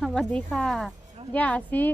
สวัสดีค่ะย่าสิ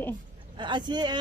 เอ่ออาชีเอ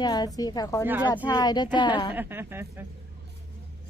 อย่าสิค่ะขออนุญาตถ่ายด้วยจ้า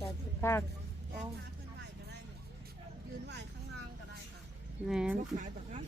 จ้าค่ะยืนไหวข้างล่างก็ได้ค่ะแม่นขายแบบนั้น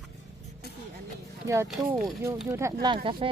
ไอ้สี่อันนี้ค่ะหยอดตู้อยู่อยู่ทะร้านกาแฟ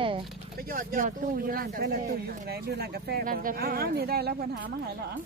ไปหยอดหยอดตู้อยู่ร้านกาแฟไปตู้อยู่ไหนดูร้านกาแฟร้านกาแฟอ๋อนี่ได้แล้วปัญหามาหายแล้วอะ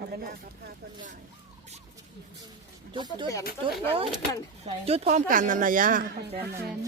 เอาไปลยจุดจุดจุดเนจุดพร้อมกันนั่นแหละย่าแฟน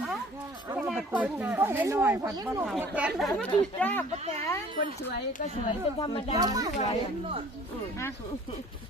ก็มาเปิดกินก็ไม่น้อยผัดมะนาวแกนไม่ผิดจ้าปะแกคนสวยก็สวยเป็นธรรมดาสวย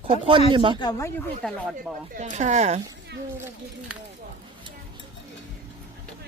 ครบคนอยู่บ่กับว่าอยู่พี่ตลอดบ่ค่ะ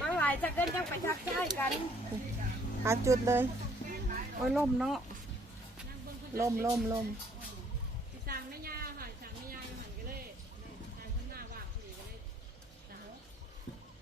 มาหลายจะเกินจังไปทักทายกันหาจุดเลย โอ้ยล่มเนาะล่มล่มล่ม จางไม่ยาค่ะจางไม่ยาอยู่หันก็เลยทางข้างหน้าว่าพอดีก็เลย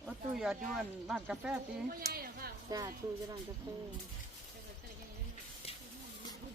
โอ้ตู้หยอดยวนร้านกาแฟตีไม่ใหญ่หรอกค่ะจ้าตู้อยู่ร้านกาแฟ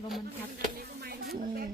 ลมมันพัดอืม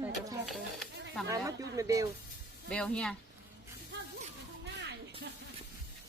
ใส่กาแฟไปสั่งมาจุดมาเบลเบลเฮีย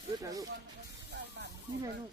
จุดแล้วลูกนี่เลยลูก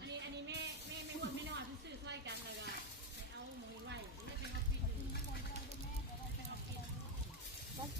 อันนี้อันนี้แม่แม่ไม่ห่วงไม่นอนซื้อช่วยกันเลยก็ไปเอาหมูไว้ไม่เป็นออฟฟิศอยู่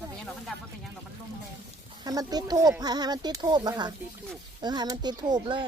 เป็นยังดอกมันดำว่าเป็นยังดอกมันลมแรงให้มันติดทูบให้ให้มันติดทูบอะค่ะเออให้มันติดทูบเลย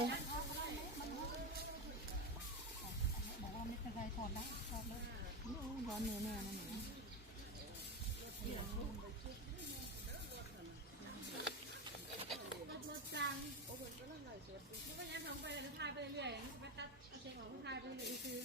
มันก็ยังทำไปเลยทายไปเรื่อยๆไปตัดเอาเสียงของทายไปเรื่อยๆคือ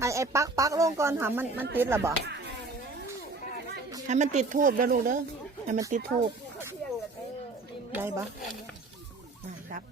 ไอ้ไอ้ปักปักลงก่อนค่ะมันมันติดหรือบ่ให้มันติดทูบเด้อลูกเด้อให้มันติดทูบได้ปะอ่ครับ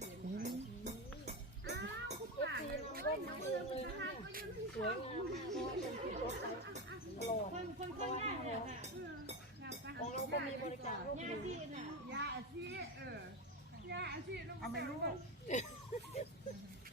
เอาไม่รู้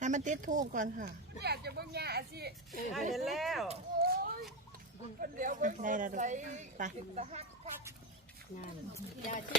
ให้มันติดทูบก่อนค่ะ อยากจะเบิ่งยาอาชีเห็นแล้วได้แล้วดูไป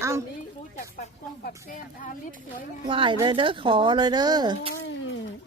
เอานี่รู้จักปัดกล้องปัดแก้มทาลิปสวยงามไหวเลยเด้อขอเลยเด้อ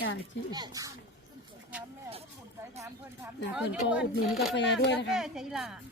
จ้าสิเพิ่นก็อุดหนุนกาแฟด้วยนะคะ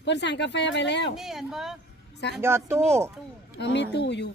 เพิ่นสั่งกาแฟไปแล้วหยอดตู้ เอามีตู้อยู่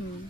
อืม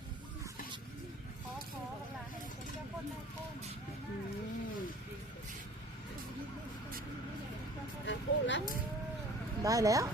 ได้แล้ว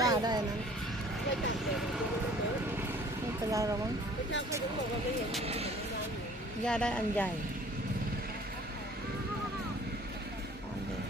ย่าได้นั้นไม่เป็นไรหรอกมั้งย่าได้อันใหญ่อันเดียว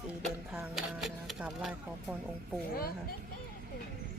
สีเดินทางมานะคะกราบไหว้ขอพรองค์ปู่นะคะ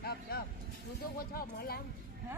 ชอบชอบรู้ตัวว่าชอบหมอลำฮะ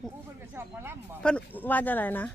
กูเพิ่นก็ชอบหมอลำบ่เพิ่นว่าจะอะไรนะ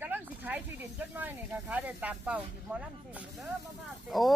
กำลังสิขายที่ดินจักหน้อยนี่ค่ะขายได้ตามเป้าอยู่หมอลำสิเด้อมามาสิโอ้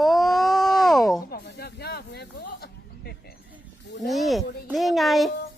บอกว่าชอบชอบไงปุ๊นี่ นี่ไง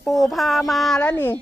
ปู่พามาแล้วนี่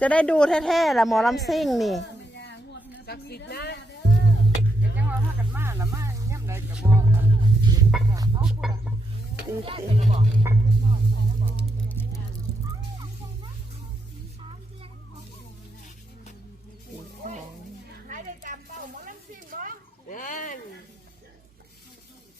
จะได้ดูแท้ๆแหละหมอลำซิ่งนี่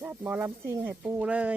จัดหมอลำซิ่งให้ปูเลย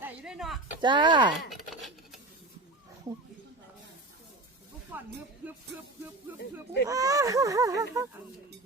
ได้อยู่ด้วยเนาะจ้าทุกคนฮึบฮึบฮึบฮึบฮึบฮึบ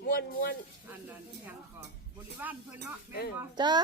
มวนมวนอันนั้นอิหยังก่อนบริวารเพิ่นเนาะแม่นบ่จ้า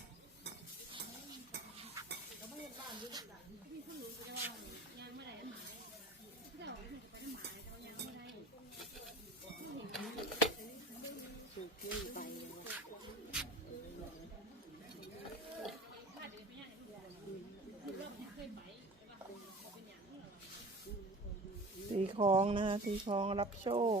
ล้องนะคะตีคล้องรับโชค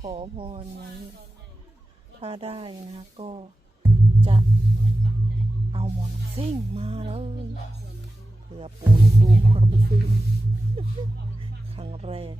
ขอพรไว้ถ้าได้นะก็จะเอาหมอนซิ่งมาเลยเพื่อปูดูหมอนซิ่งครั้งแรก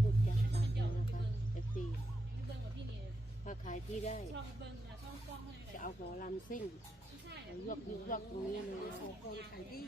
พูดจากปากเลยนะคะเอขายที่ได้จะเอาหมอลำซิ่งยกยกยกตรงนี้เลยนะคนขายที่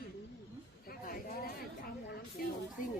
จะขายได้จะเอาหมอลำซิ่งซิ่ง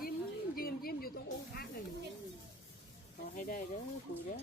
ยิ้มยืนยิ้มอยู่ตรงองค์พระหนึ่งขอให้ได้เด้อปู่เด้อ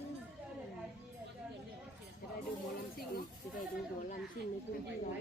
จะได้ดูหมอลำซิ่งเนาะจะได้ดูหมอลำซิ่งในพื้นที่เรา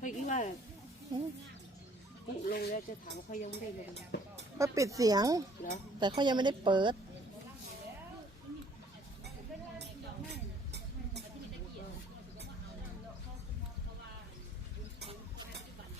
ไปอีกว่านี่ลงแล้วจะถามเขายังไม่ได้ลง ก็ปิดเสียง แต่เขายังไม่ได้เปิด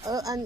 เอออัน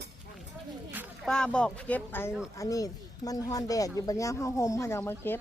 ป้าบอกเก็บอันอันนี้ มันฮอนแดดอยู่บรรยามห้าห่มเขาอยากมาเก็บ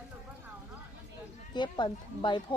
เก็บปันใบโพ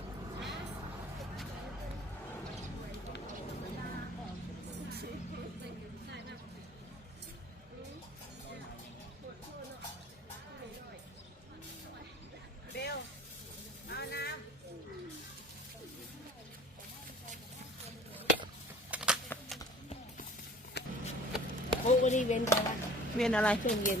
นี่เว้นไปละเวียนอะไรเช่วงเย็น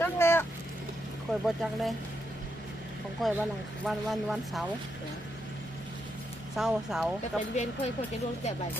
จักแล้วข่อยบ่จักเลยของข่อยวันหลังวันวันวันเสาร์เสาร์เสาร์ก็กับเป็นเวียนค่อยๆจะโดนแต่ใบาย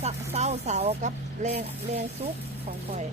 เสาเสาร์เสาร์กับแรงแรงซุกของข่อย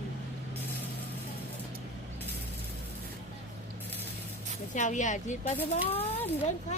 เมื่อเช้าอย่าที่ปัจจุบันเดินใคร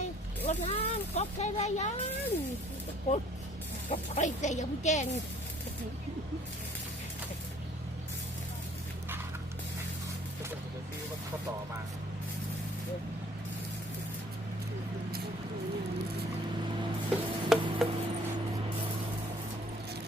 รถน้ำก็ใครได้ยังกดก็ใครใจยังไม่แจ้ง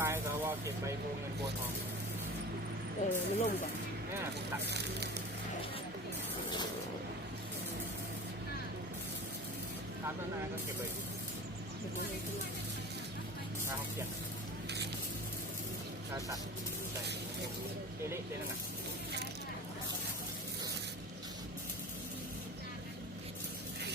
ลายสวเก็บใบโพเงินโบทองเออมันล่มก่อนเนี่ยผมตัดตามนั้นนะก็เก็บไปถ้าเขาเก็บถ้าตัดใส่เอเละเลยนั่นน่ะไป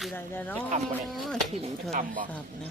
กี่ไรแล้วเนาะถิ่นโทรศัพท์นะ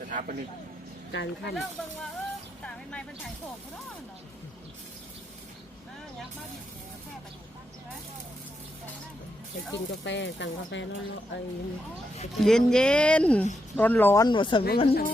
สถาปนิกการทเรื่องเบิ่งว่าเออตาไม่ไม่เป็นถ่ายโขกเขาเนาะเนาะอ่ายักษ์มาดิแค่ไปดูปั้นใช่ไหมำไปกินกาแฟสั่งกาแฟร้อนๆเอ้ยเย็นเย็นร้อนร้อนๆว่าสมมันสั่ง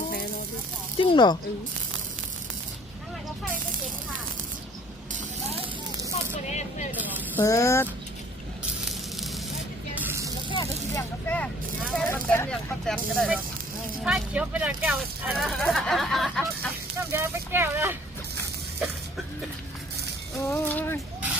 กาแฟร้อนจริงเหรอเปิดถ้าเขียวไปแล้วแก้วต้องเดินไปแก้วเลยโอ้ย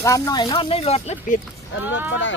ร้านหน่อยนอนในรถหรือปิดอันรถก็ได้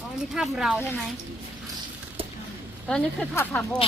อ๋อนี่ถ้ำเราใช่ไหมตอนนี้คือถ้ำถ้ำบ่อ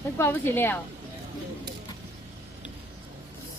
เป็นกว่าวิสิแล้ว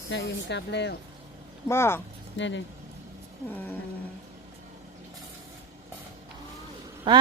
จะเอ็มกลับแล้วบ่นี่นี่อืม ไป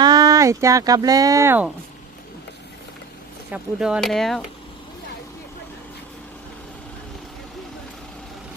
จากกลับแล้ว กลับอุดรแล้ว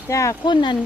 จ้าคุณอัน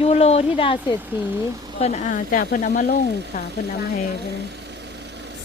ยูโรที่ดาเศรษฐีเพิ่นอาจากเพิ่นเอามาลงค่ะ เพิ่นเอามาให้เพิ่น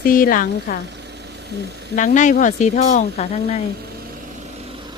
สีหลังค่ะ หลังในพอสีทองค่ะทั้งใน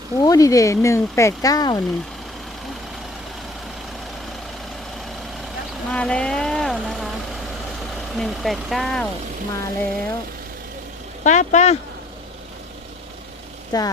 โอ้ดีเดหนึ่งแปดเก้านี่มาแล้ว หนึ่งแปดเก้ามาแล้วป้าป้าจ้า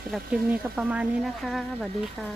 สำหรับคลิปนี้ก็ประมาณนี้นะคะสวัสดีค่ะ